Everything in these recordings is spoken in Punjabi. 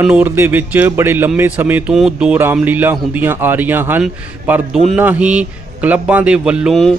ਅਨੌਰ ਦੇ ਵਿੱਚ ਬੜੇ ਲੰਮੇ ਸਮੇਂ ਤੋਂ ਦੋ ਰਾਮਲੀਲਾ ਹੁੰਦੀਆਂ ਆ ਰਹੀਆਂ ਹਨ ਪਰ ਦੋਨਾਂ ਹੀ ਕਲੱਬਾਂ ਦੇ ਵੱਲੋਂ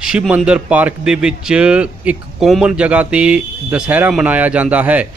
ਸ਼ਿਵ ਮੰਦਿਰ ਪਾਰਕ ਦੇ ਵਿੱਚ ਇੱਕ ਕਾਮਨ ਜਗ੍ਹਾ ਤੇ ਦੁਸਹਿਰਾ ਮਨਾਇਆ ਜਾਂਦਾ ਹੈ।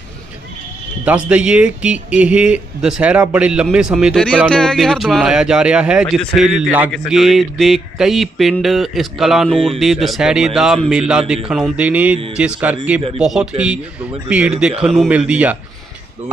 ਦੱਸ ਦਈਏ ਕਿ ਇਹ ਦੁਸਹਿਰਾ ਬੜੇ ਲੰਮੇ ਸਮੇਂ ਤੋਂ ਕਲਾਨੌਰ ਦੇ ਵਿੱਚ। ਮਨਾਇਆ ਜਾ ਰਿਹਾ ਹੈ ਜਿੱਥੇ ਲਾਗੇ? ਦੇ ਕਈ ਪਿੰਡ ਇਸ ਕਲਾਨੌਰ ਦੇ ਸ਼ਹਿਰ ਦੁਸਹਿਰੇ ਦਾ ਮੇਲਾ ਦੇਖਣ ਆਉਂਦੇ ਨੇ ਜਿਸ ਕਰਕੇ ਬਹੁਤ ਹੀ ਭੀੜ ਦੇਖਣ ਨੂੰ ਮਿਲਦੀ ਆ।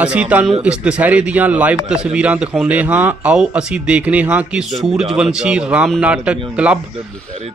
ਅਸੀਂ ਤੁਹਾਨੂੰ ਇਸ ਦੁਸਹਿਰੇ ਦੀਆਂ ਲਾਈਵ ਤਸਵੀਰਾਂ ਦਿਖਾਉਂਦੇ ਹਾਂ। ਆਓ ਅਸੀਂ ਦੇਖਨੇ ਹਾਂ ਕਿ ਸੂਰਜਵੰਸ਼ੀ ਰਾਮ ਨਾਟਕ ਕਲੱਬ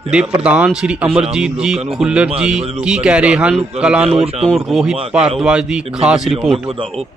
ਦੇ ਪ੍ਰਧਾਨ ਸ਼੍ਰੀ ਅਮਰਜੀਤ ਜੀ ਖੁੱਲਰ ਜੀ ਕੀ ਕਹਿ ਰਹੇ ਹਨ? ਕਲਾਨੌਰ ਤੋਂ ਰੋਹਿਤ ਭਾਰਦਵਾਜ ਦੀ ਖਾਸ ਰਿਪੋਰਟ।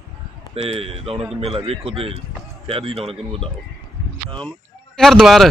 ਤੇ ਰੌਣਕ ਮੇਲਾ ਵੇਖੋ ਤੇ ਸ਼ਹਿਰ ਦੀ ਰੌਣਕ ਨੂੰ ਵਧਾਓ। ਹਰਿਦੁਆਰ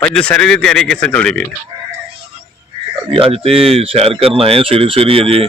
ਭਾਈ ਦੁਸਹਿਰੇ ਦੀ ਤਿਆਰੀ ਕਿਸ ਤਰ੍ਹਾਂ ਚੱਲਦੀ ਪਈ ਹੈ? ਅੱਜ ਤੇ ਸੈਰ ਕਰਨ ਆਏ ਸਵੇਰੇ ਸਵੇਰੇ ਅਜੇ।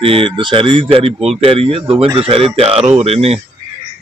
ਤੇ ਦੁਸਹਿਰੇ ਦੀ ਤਿਆਰੀ ਫੁੱਲ ਤਿਆਰੀ ਹੈ। ਦੋਵੇਂ ਦੁਸਹਿਰੇ ਤਿਆਰ ਹੋ ਰਹੇ ਨੇ।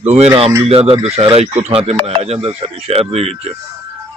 ਦੋਵੇਂ ਰਾਮਲੀਲਾ ਦਾ ਦੁਸਹਿਰਾ ਇੱਕੋ ਥਾਂ ਤੇ ਮਨਾਇਆ ਜਾਂਦਾ ਸਾਡੇ ਸ਼ਹਿਰ ਦੇ ਵਿੱਚ।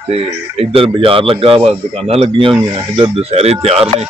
ਤੇ ਇੱਧਰ ਬਾਜ਼ਾਰ ਲੱਗਾ ਵਾ, ਦੁਕਾਨਾਂ ਲੱਗੀਆਂ ਹੋਈਆਂ, ਇੱਧਰ ਦੁਸਹਿਰੇ ਤਿਆਰ ਨੇ।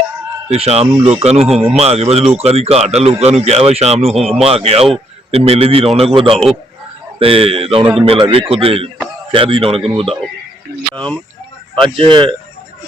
ਤੇ ਸ਼ਾਮ ਨੂੰ ਲੋਕਾਂ ਨੂੰ ਹੁਮ ਹੁਮਾ ਕੇ ਬਸ ਲੋਕਾਂ ਦੀ ਘਾਟ ਆ, ਲੋਕਾਂ ਨੂੰ ਕਿਹਾ ਵਾ ਸ਼ਾਮ ਨੂੰ ਹੁਮ ਹੁਮਾ ਕੇ ਆਓ ਤੇ ਮੇਲੇ ਦੀ ਰੌਣਕ ਵਧਾਓ ਤੇ ਰੌਣਕ ਮੇਲਾ ਵੇਖੋ ਤੇ ਸ਼ਹਿਰ ਦੀ ਰੌਣਕ ਨੂੰ ਵਧਾਓ। ਸ਼ਾਮ, ਅੱਜ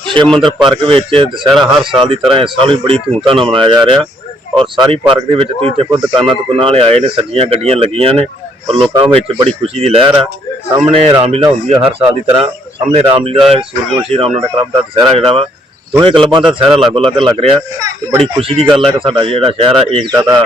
ਸ਼ਿਵ ਮੰਦਰ ਪਾਰਕ ਵਿੱਚ ਦੁਸਹਿਰਾ ਹਰ ਸਾਲ ਦੀ ਤਰ੍ਹਾਂ ਇਸ ਸਾਲ ਵੀ ਬੜੀ ਧੂਮਧਾਮ ਨਾਲ ਮਨਾਇਆ ਜਾ ਰਿਹਾ। ਔਰ ਸਾਰੀ ਪਾਰਕ ਦੇ ਵਿੱਚ ਤੁਸੀਂ ਦੇਖੋ ਦੁਕਾਨਾਂ ਦੁਕਾਨਾਂ ਵਾਲੇ ਆਏ ਨੇ, ਸੱਜੀਆਂ ਗੱਡੀਆਂ ਲੱਗੀਆਂ ਨੇ ਔਰ ਲੋਕਾਂ ਵਿੱਚ ਬੜੀ ਖੁਸ਼ੀ ਦੀ ਲਹਿਰ ਆ। ਸਾਹਮਣੇ ਰਾਮਲੀਲਾ ਹੁੰਦੀ ਆ ਹਰ ਸਾਲ ਦੀ ਤਰ੍ਹਾਂ। ਸਾਹਮਣੇ ਰਾਮਲੀਲਾ, ਸੂਰਜਵੰਸ਼ੀ, ਰਾਮਨਾਥ ਕਲੱਬ ਦਾ ਦੁਸਹਿਰਾ ਜਿਹੜਾ ਵਾ, ਦੋਵੇਂ ਕਲੱਬਾਂ ਦਾ ਦੁਸਹਿਰਾ ਲਾਗੋ ਲੱਗ ਲੱਗ ਰਿਹਾ ਤੇ ਬੜੀ ਖੁਸ਼ੀ ਦੀ ਗੱਲ ਆ ਕਿ ਸਾਡਾ ਜਿਹੜਾ ਸ਼ਹਿਰ ਆ, ਏਕਤਾ ਦਾ,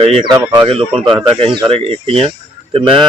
ਏਕਤਾ ਵਿਖਾ ਕੇ ਲੋਕਾਂ ਨੂੰ ਦੱਸਦਾ ਕਿ ਅਸੀਂ ਸਾਰੇ ਇੱਕ ਹੀ ਆ। ਤੇ ਮੈਂ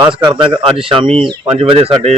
ਆਸ ਕਰਦਾ ਕਿ ਅੱਜ ਸ਼ਾਮੀ 5 ਵਜੇ ਸਾਡੇ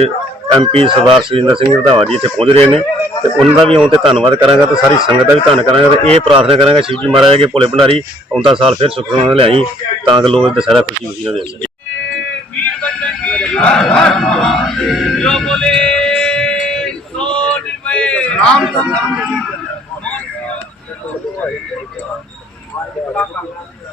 ਐਮਪੀ ਸਰਦਾਰ ਸੁਰਿੰਦਰ ਸਿੰਘ ਰੰਧਾਵਾ ਜੀ ਇੱਥੇ ਪਹੁੰਚ ਰਹੇ ਨੇ। ਤੇ ਉਹਨਾਂ ਦਾ ਵੀ ਆਉਣ ਤੇ ਧੰਨਵਾਦ ਕਰਾਂਗਾ ਤੇ ਸਾਰੀ ਸੰਗਤ ਦਾ ਵੀ ਧੰਨ ਕਰਾਂਗਾ ਤੇ ਇਹ ਪ੍ਰਾਰਥਨਾ ਕਰਾਂਗਾ ਸ਼ਿਵ ਜੀ ਮਹਾਰਾਜ ਕੇ ਭੋਲੇ ਭੰਡਾਰੀ ਆਉਂਦਾ ਸਾਲ ਫਿਰ ਸੁੱਖ ਨਾਲ ਲਿਆਈ ਤਾਂ ਕਿ ਲੋਕ ਦਸਹਿਰਾ ਖੁਸ਼ੀ ਖੁਸ਼ੀ ਨਾਲ ਦੇਖਣ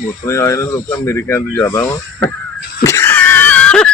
ਮੋਟਰੇ ਆਏ ਨੇ ਲੋਕਾਂ, ਮੇਰੇ ਕਹਿਣ ਤੋਂ ਜ਼ਿਆਦਾ ਵਾ।